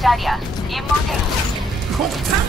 자리야. 임무 대기. 폭탄